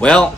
Well,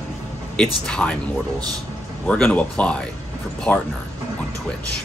it's time, mortals. We're going to apply for partner on Twitch.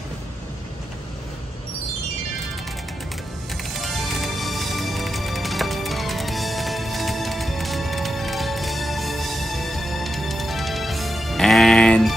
And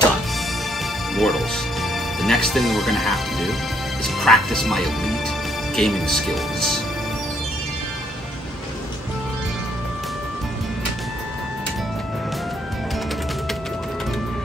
done. Mortals, the next thing we're going to have to do is practice my elite gaming skills.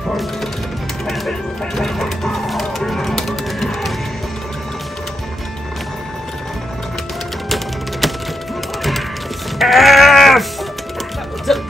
F!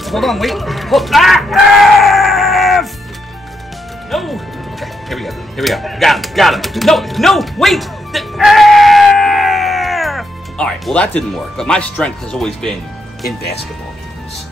Hold on, wait. Hold. Ah! F! No. Okay, here we go. Here we go. Got him. Got him. No, no, wait. The F! All right. Well, that didn't work. But my strength has always been in basketball games.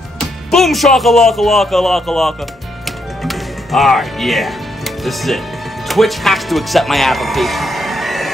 Boom shaka laka laka laka laka. All right. Yeah. This is it. Twitch has to accept my application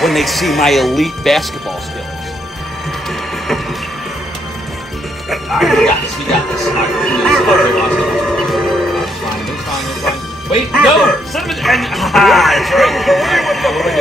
when they see my elite basketball skills. Alright, we got this, we got this. Alright, we do this. Okay, lost it. It's fine, it's fine, it's fine. Wait, no! Son of a... And, ah, that's right. Alright, what do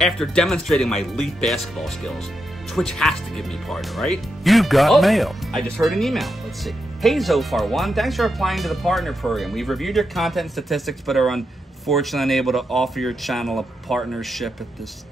After demonstrating my elite basketball skills, Twitch has to give me partner, right? You've got Oh, mail. I just heard an email. Let's see. Hey Zophar1, thanks for applying to the partner program. We've reviewed your content and statistics, but are unfortunately unable to offer your channel a partnership at this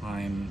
time.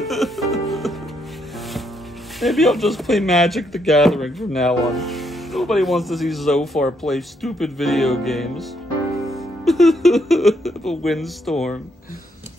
Maybe I'll just play Magic the Gathering from now on. Nobody wants to see Zophar play stupid video games. the Windstorm.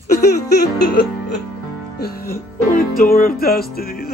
or a Door of Destiny.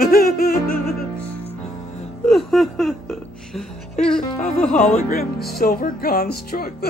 Here, have a hologram silver construct.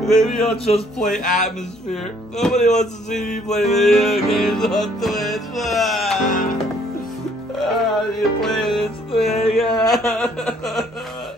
Maybe I'll just play Atmosphere. Nobody wants to see me play video games on Twitch. Ah, ah you play this thing. Ah.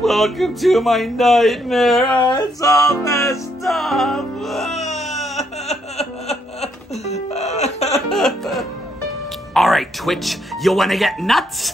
Welcome to my nightmare. Ah, it's all messed up. Ah. all right, Twitch. You want to get nuts?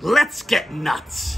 Let's get nuts.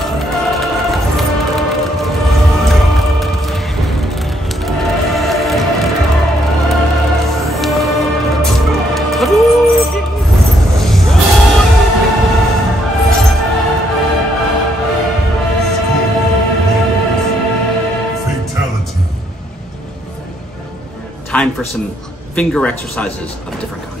Time for some finger exercises of different kind.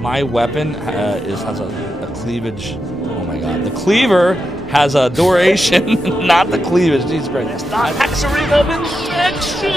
My weapon uh, is has a, a cleavage. Oh the cleaver has a duration, not the cleavage. Jesus Christ! Stop hexering of injection.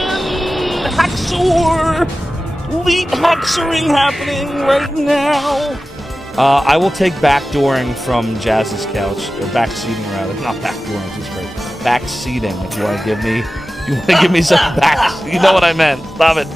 Hexor, elite hexering happening right now. Uh, I will take backdooring from Jazz's couch, or backseating rather, not backdooring. Jesus Christ, backseating. If you want to give me, you want to give me some back. You know what I meant. Stop it.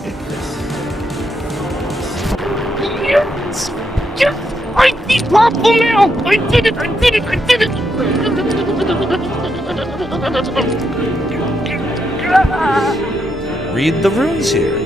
Yes! Yes! I beat Purple now! I did it! I did it! I did it! Read the runes here.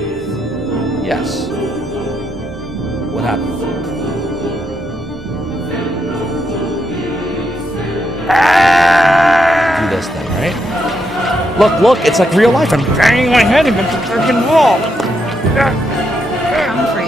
Yes. What happened? Do this thing, right? Look, look, it's like real life. I'm banging my head against the freaking wall. Come for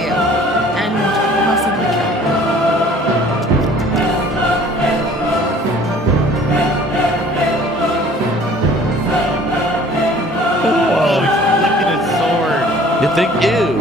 think ew.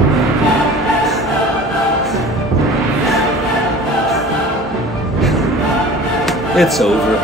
It's over.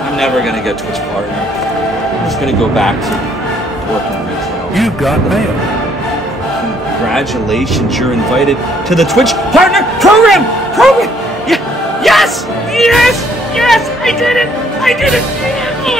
I'm never gonna get Twitch partner. I'm just gonna go back to working retail. You've got mail. Congratulations, you're invited to the Twitch partner program. Program. Yeah. Yes. Yes! Yes! I did it! I did it! Oh,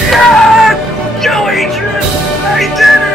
yeah! Yo, Adrian! I did it!